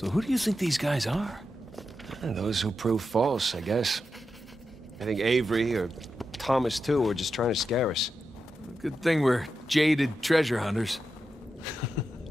So who do you think these guys are? Eh, those who prove false, I guess. I think Avery or Thomas, too, were just trying to scare us. Good thing we're jaded treasure hunters.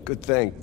Good thing.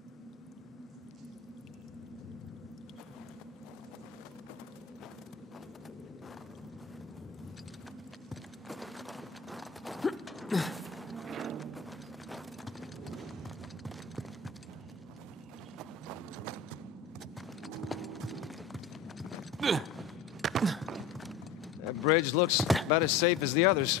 That bridge looks about as safe as the others.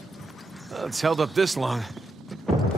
Well, it's held up this long.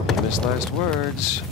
Famous last words.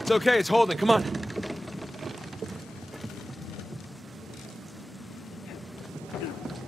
It's okay, it's holding. Come on.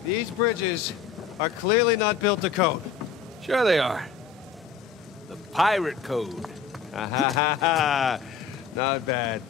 These bridges are clearly not built to code. Sure they are. The pirate code. Ha ha ha ha! Not bad.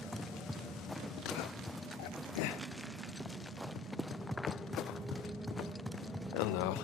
I don't.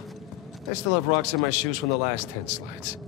I still have rocks in my shoes from the last ten slides.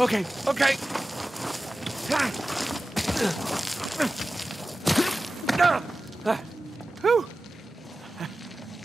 Okay, okay. Whew.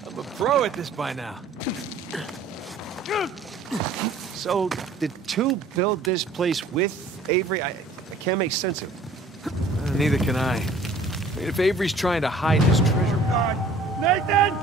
I'm a pro at this by now. So, did Tew build this place with Avery? I, I can't make sense of it. Uh, neither can I. I mean, if Avery's trying to hide his treasure... God! Nathan!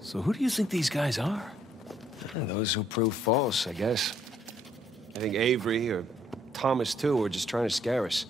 So who do you think these guys are? Those who prove false, I guess. I think Avery or Thomas, too, were just trying to scare us.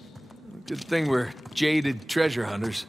Good thing we're jaded treasure hunters.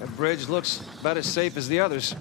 That bridge looks about as safe as the others.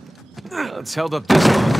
It's held up this long.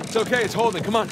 It's okay, it's holding. Come on.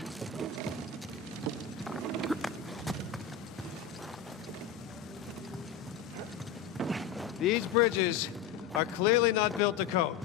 These bridges are clearly not built to code.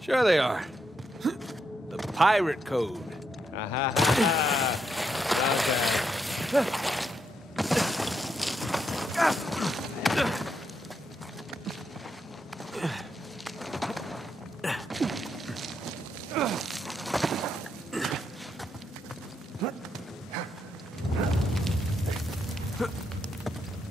Sure they are. The pirate code. Ah, ha ha ha! Not bad.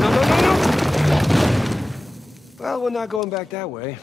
No, no, no, no! Well, we're not going back that way.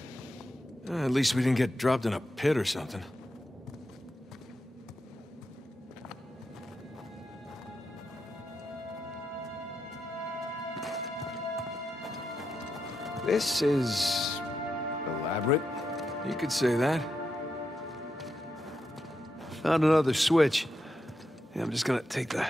Uh, at least we didn't get dropped in a pit or something. This is... elaborate. You could say that. Found another switch. Yeah, I'm just gonna take the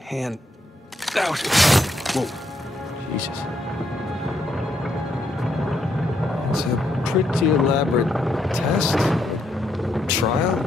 hand out. Whoa. Jesus. Pretty elaborate test. Trial.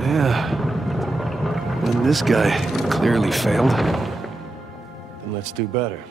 Yeah. And this guy clearly failed. Then let's do better.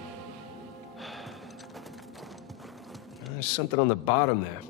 There's something on the bottom there.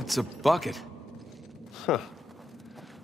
It's a bucket. Huh.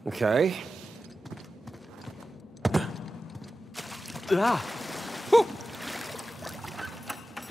Okay. Ah! Whew.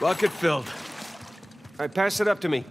Bucket filled. All right, pass it up to me.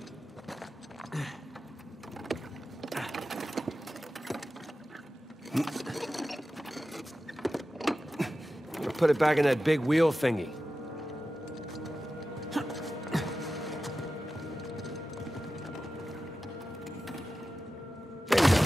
Put it back in that big wheel thingy. There you go.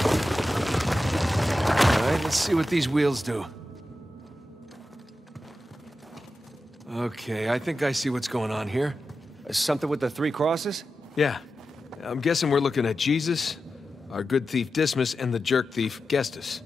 All right, let's see what these wheels do. Okay, I think I see what's going on here. Uh, Something with the three crosses? Yeah. I'm guessing we're looking at Jesus, our good thief Dismas, and the jerk thief Gestas.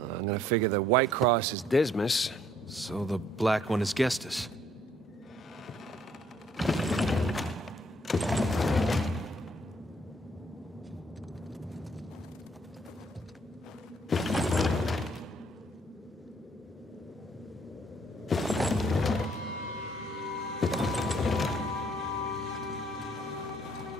Uh, I'm gonna figure the white cross is Dismas. So the black one is Gestas.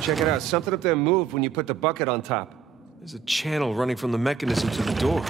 Check it out. Something up there moved when you put the bucket on top. There's a channel running from the mechanism to the door.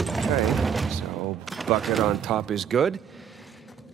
Okay, so bucket on top is good.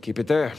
Keep it there.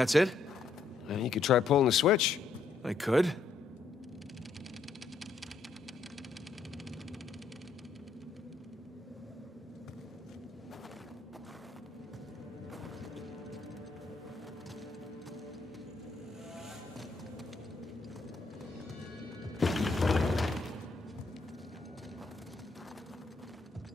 That's it? You could try pulling the switch. I could.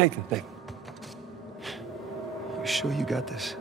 Nathan, Nathan. You sure you got this?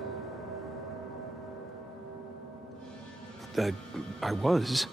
I, uh, I was.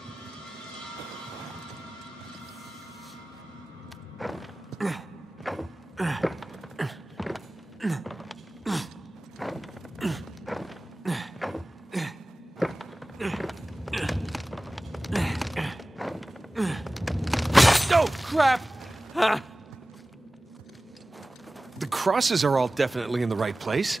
Crosses are all definitely in the right place.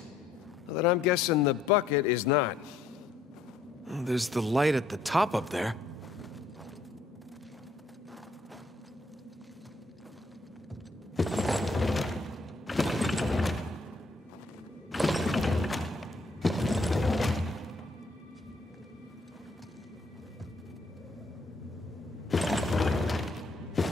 Well, then I'm guessing the bucket is not. There's the light at the top up there.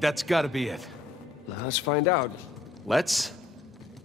That's gotta be it. Let's find out. Let's?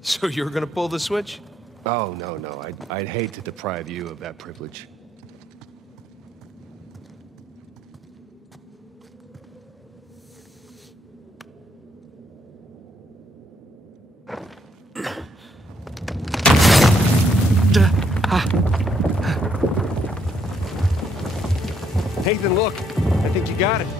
So you're gonna pull the switch? Oh, no, no. I'd, I'd hate to deprive you of that privilege.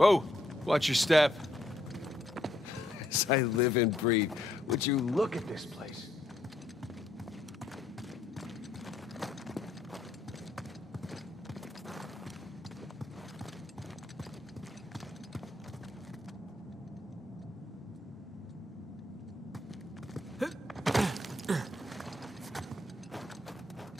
Whoa, watch your step. As I live and breathe, would you look at this place?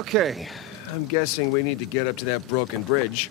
Okay, I'm guessing we need to get up to that broken bridge.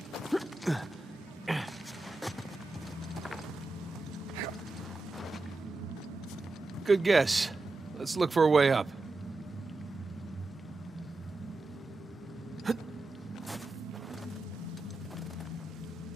Good guess. Let's look for a way up.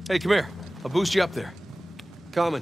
Hey, come here. I'll boost you up there. Coming.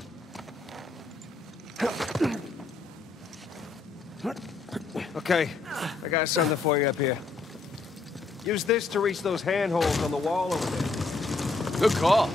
Okay, I got something for you up here. Use this to reach those handholds on the wall over there. Good call.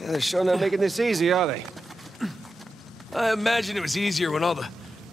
Yeah, they're sure not making this easy, are they? I imagine it was easier when all the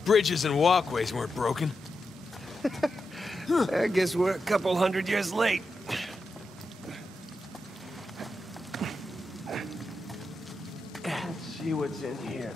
bridges and walkways weren't broken. I guess we're a couple hundred years late. Let's see what's in here.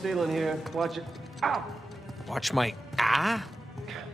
Ceiling here. Watch it. Ow! Watch my ah?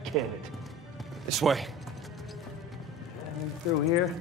Can it? This way. And through here.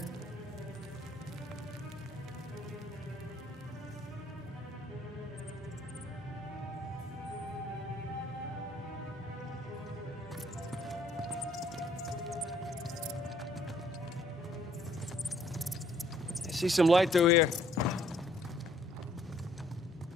I see some light through here.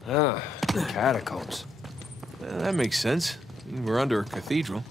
Ah, catacombs. That makes sense. We're under a cathedral.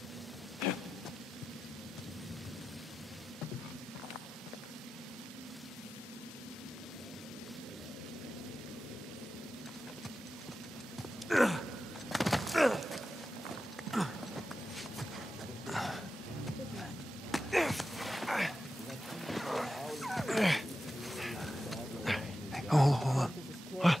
Oh, hold on. What?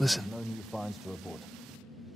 Listen. No new finds to report.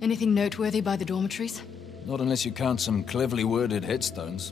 Anything noteworthy by the dormitories? Not unless you count some cleverly worded headstones.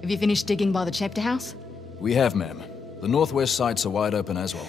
Have you finished digging by the chapter house? We have, ma'am. The northwest sites are wide open as well.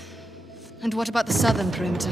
And what about the southern perimeter?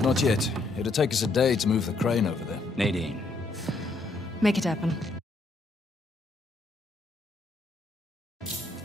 Not yet. It'll take us a day to move the crane over there. Nadine, Make it happen.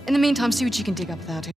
In the meantime, see what you can dig up without it.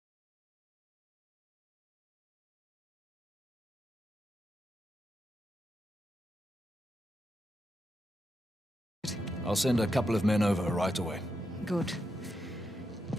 I'll send a couple of men over right away. Good.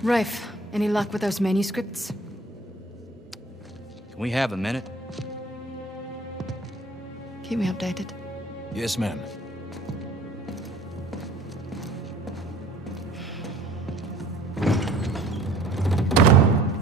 Rafe, any luck with those manuscripts? can we have a minute? Keep me updated. Yes, ma'am.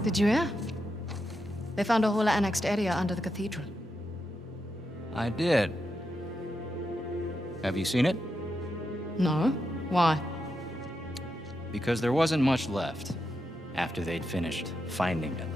Did you hear? They found a whole annexed area under the cathedral. I did. Have you seen it? No? Why? Because there wasn't much left after they'd finished finding it.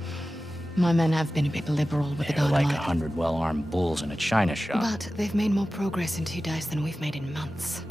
My men have been a bit liberal with the They're like a hundred well-armed bulls in a china shop. But they've made more progress in two days than we've made in months.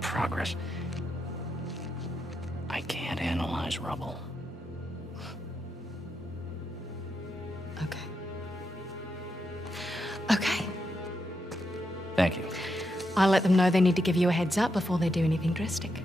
progress. I can't analyze rubble. I'll let them know they need to give you a heads up before they do anything drastic.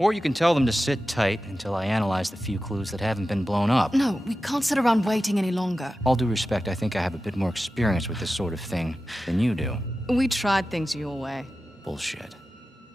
Or you can tell them to sit tight until I analyze the few clues that haven't been blown up. No, we can't sit around waiting any longer. All due respect, I think I have a bit more experience with this sort of thing than you do. We tried things your way. Bullshit.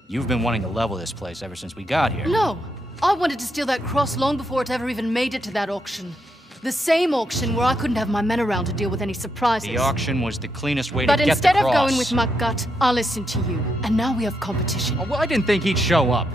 You've been wanting to level this place ever since we got here. No, I wanted to steal that cross long before it ever even made it to that auction. The same auction where I couldn't have my men around to deal with any surprises. The auction was the cleanest way but to get the But instead of going with my gut, I'll listen to you. And now we have competition. Oh, well, I didn't think he'd show up.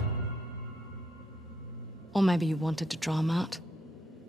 Or maybe you wanted to draw him out.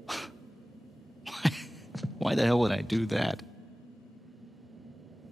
Why the hell would I do that?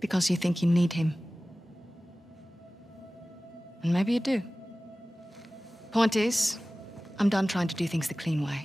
Because you think you need him. And maybe you do. Point is, I'm done trying to do things the clean way.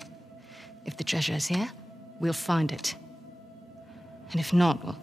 If the treasure is here, we'll find it. And if not, well.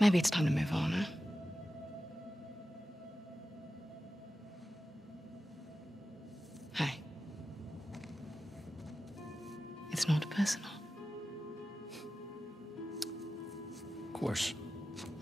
Maybe it's time to move on, huh? Hey. It's not personal. Of course.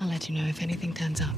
I'll let you know if anything turns up.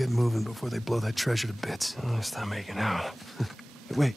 Get moving before they blow that treasure to bits. Oh, let's not making out. Wait.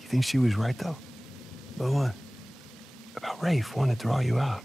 You think she was right, though? But what? About Rafe wanting to draw you out.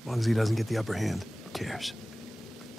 As long as he doesn't get the upper hand, who cares?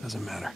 Doesn't matter.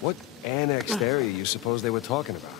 What annexed area you suppose they were talking about?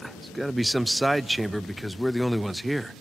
There's got to be some side chamber because we're the only ones here.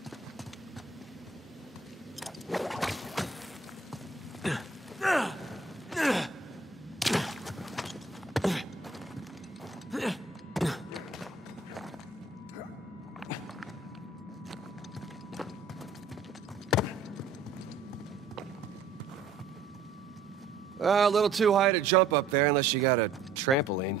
Uh, a little too high to jump up there unless you got a trampoline.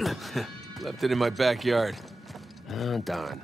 Left it in my backyard. Oh, darn.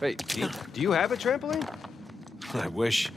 Wait, do you, do you have a trampoline? I wish.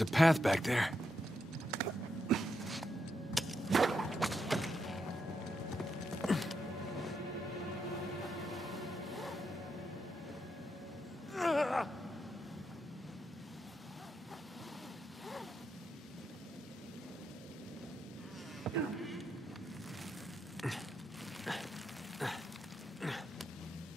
There's a path back there.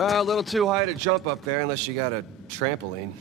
Uh, a little too high to jump up there unless you got a trampoline.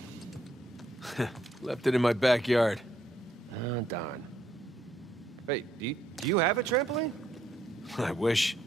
Left it in my backyard. Oh, darn. Hey, do you, do you have a trampoline? I wish.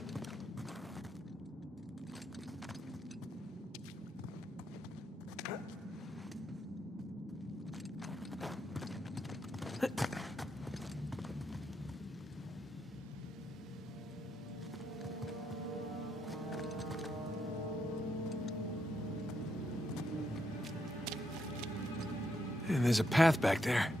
Path back there.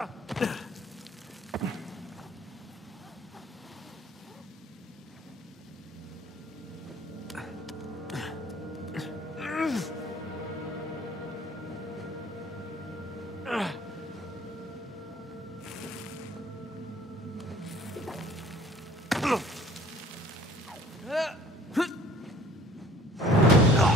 Ah!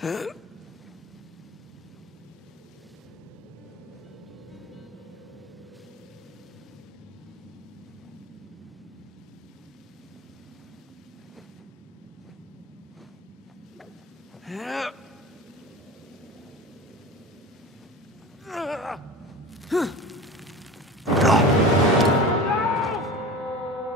Huh?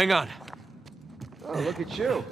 Hang on. Oh, look at you.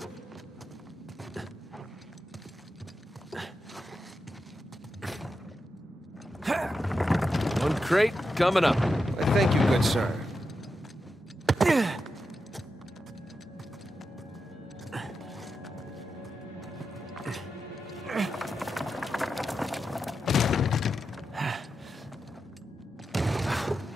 One crate coming up. Thank you, good sir.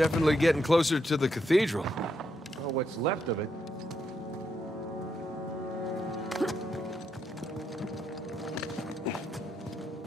Definitely getting closer to the cathedral. Well, what's left of it.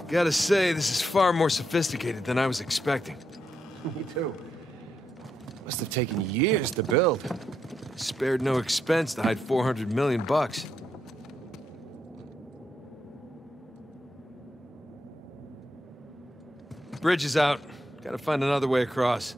Gotta say, this is far more sophisticated than I was expecting. Me too. Must have taken years to build. Spared no expense to hide 400 million bucks. Bridge is out. Gotta find another way across.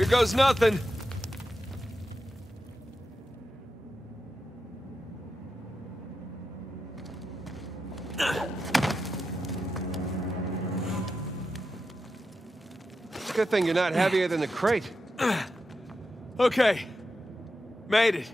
Here goes nothing. Good thing you're not heavier than the crate. Okay. Made it.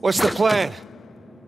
What's the plan?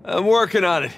I'm working on it.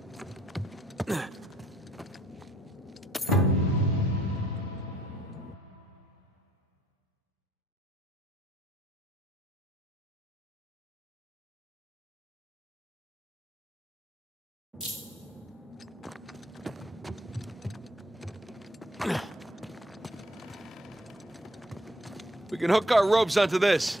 Hook our ropes onto this.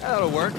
That'll work.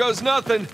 Goes nothing.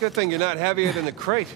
Good thing you're not heavier than the crate.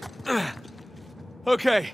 Okay.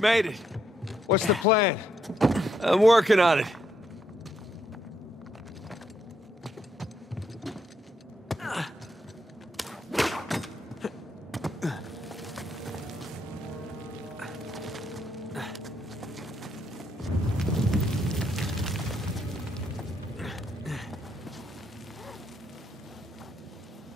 Made it. What's the plan? I'm working on it.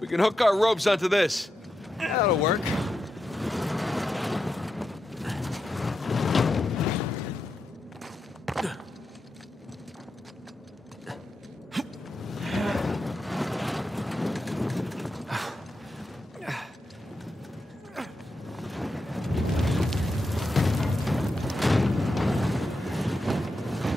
We can hook our ropes onto this. That'll work.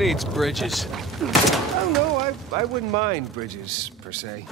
Needs bridges? Oh, I don't know. I, I wouldn't mind bridges, per se.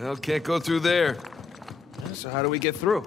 Well, can't go through there. So how do we get through?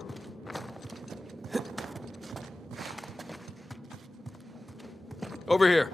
Over here.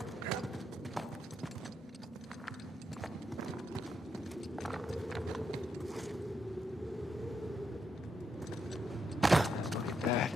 Bad.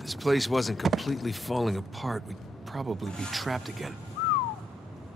This place wasn't completely falling apart. We'd probably be trapped again.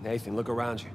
Nathan, look around you.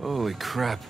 Holy crap.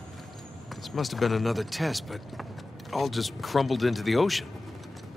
This must have been another test, but it all just crumbled into the ocean.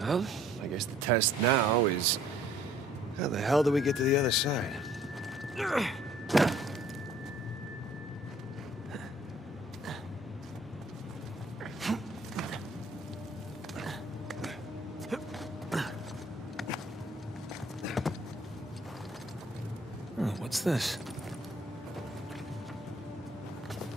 Well, I guess the test now is... How the hell do we get to the other side?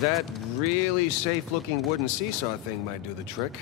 That really safe-looking wooden seesaw thing might do the trick.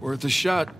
Worth a shot.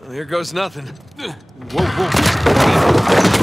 Well, here goes nothing. Whoa, whoa.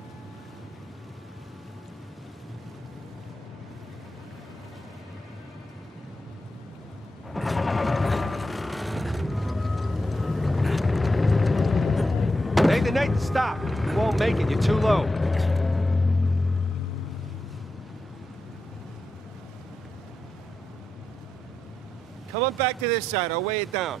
To this side. I'll weigh it down.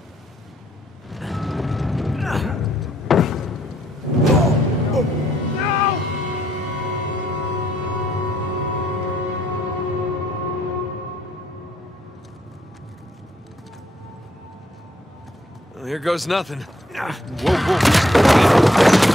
Well, here goes nothing. Whoa, whoa.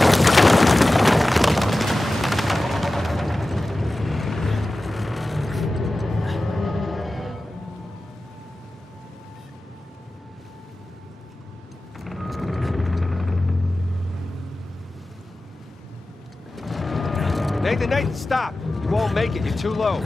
Stop! You won't make it. You're too low.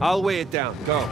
I'll weigh it down. Go.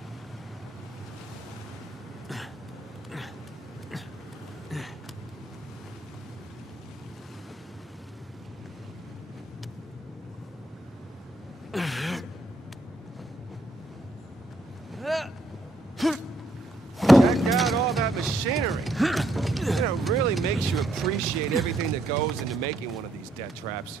Goes into making one of these death traps.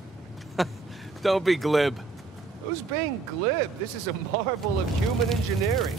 Don't be glib. Who's being glib? This is a marvel of human engineering.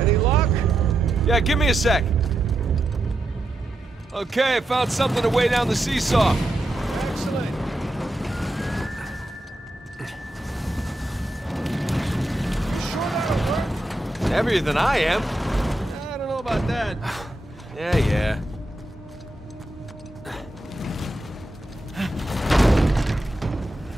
Any luck? Yeah, give me a sec. Okay, I found something to weigh down the seesaw. Heavier than I am. I don't know about that. Yeah, yeah.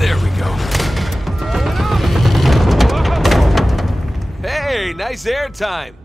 There we go. Hey, nice air time.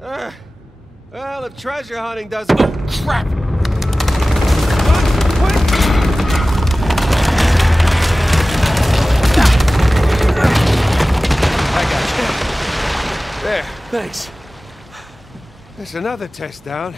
Uh, well, if treasure hunting doesn't... Crap! There, thanks. There's another test down.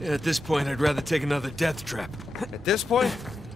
Yeah, at this point, I'd rather take another death trap. At this point,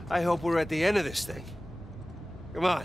I hope we're at the end of this thing. Come on.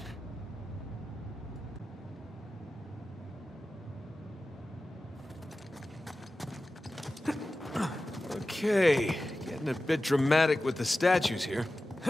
Okay, getting a bit dramatic with the statues here.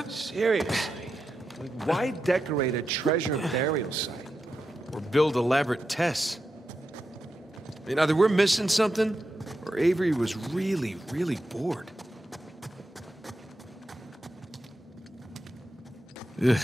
Seriously. Like, why decorate a treasure burial site? Or build elaborate tests. I mean, either we're missing something, or Avery was really, really bored. Ugh.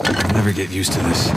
I'll never get used to this.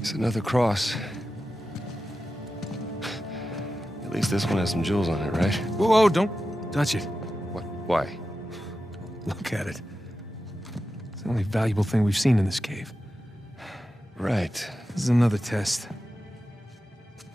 It's another cross. At least this one has some jewels on it, right? Whoa, whoa, don't touch it. Why? Look at it. It's the only valuable thing we've seen in this cave. Right. This is another test.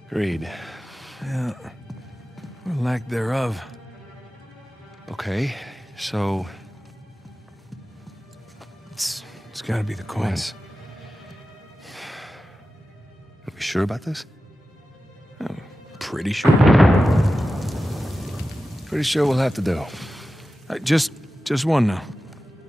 Agreed. Yeah. Or lack thereof. Okay, so... It's, it's gotta be the coins. Are we sure about this? I'm pretty sure. Pretty sure we'll have to do. Uh, just, just one now.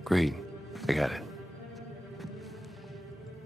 Agreed. I got it.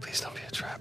Please don't be a trap.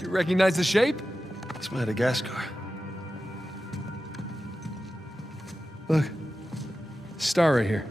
You recognize the shape? It's Madagascar. Look. Star right here.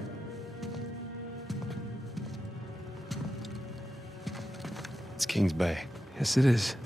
It's King's Bay. Yes, it is.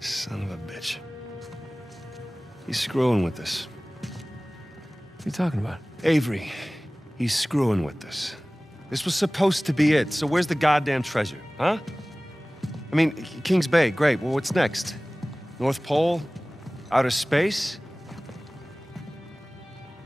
Son of a bitch. He's screwing with us. What are you talking about? Avery, he's screwing with us. This was supposed to be it, so where's the goddamn treasure, huh? I mean, King's Bay, great. Well, what's next? North Pole? Outer space?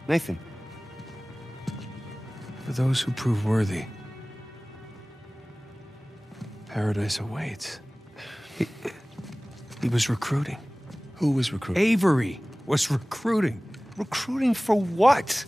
Nathan, For those who prove worthy, paradise awaits. He, he was recruiting. who was recruiting? Avery was recruiting. Recruiting for what?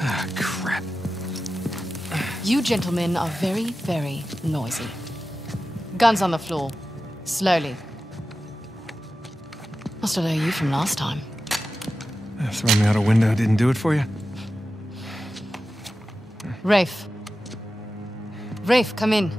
Ah, crap. You gentlemen are very, very noisy. Guns on the floor. Slowly. Must have known you from last time. Uh, Throwing me out a window didn't do it for you? Rafe. Rafe, come in.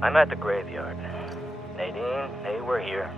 I'm at the graveyard. Nadine, hey, we're here.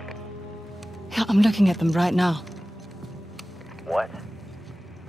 Yeah, I'm looking at them right now. What?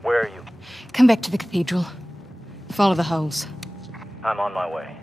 Where are you? Come back to the cathedral. Follow the holes. I'm on my way.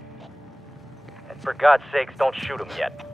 And for God's sakes, don't shoot him yet.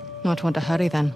Not want to hurry then.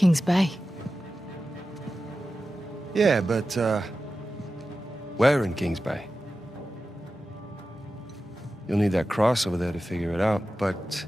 Kings Bay. Yeah, but, uh, where in Kings Bay? You'll need that cross over there to figure it out, but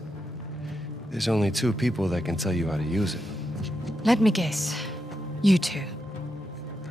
there's only two people that can tell you how to use it. Let me guess. You two.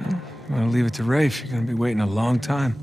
I'm gonna leave it to Rafe. You're gonna be waiting a long time.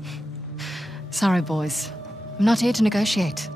Sorry, boys. I'm not here to negotiate.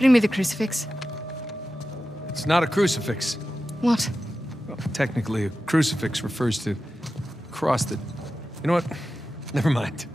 Bring me the crucifix. It's not a crucifix. What? Technically, a crucifix refers to a cross that. You know what? Never mind.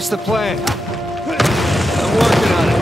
What's the plan? I'm working on it.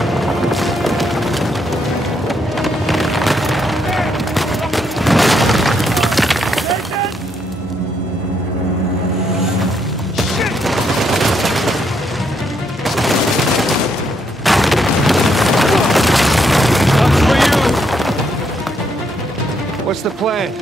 What's the plan?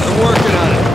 I'm working on it.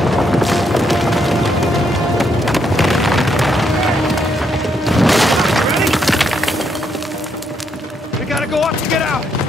Go up to get out!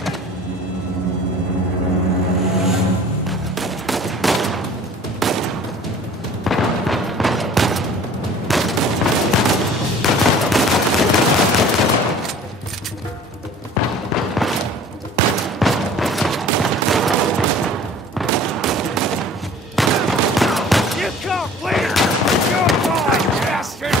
bastard! Get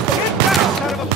son of a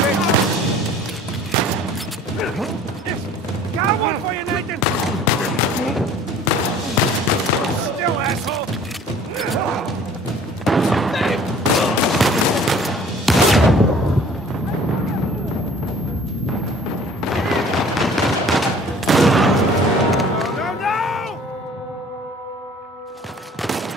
bitch!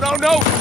no, no!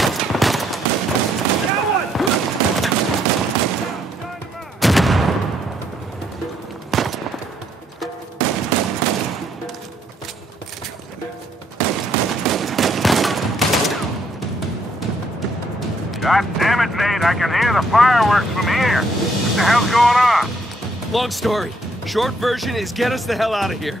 story. Short version is get us the hell out of here.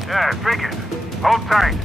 Yeah, figured. Hold tight.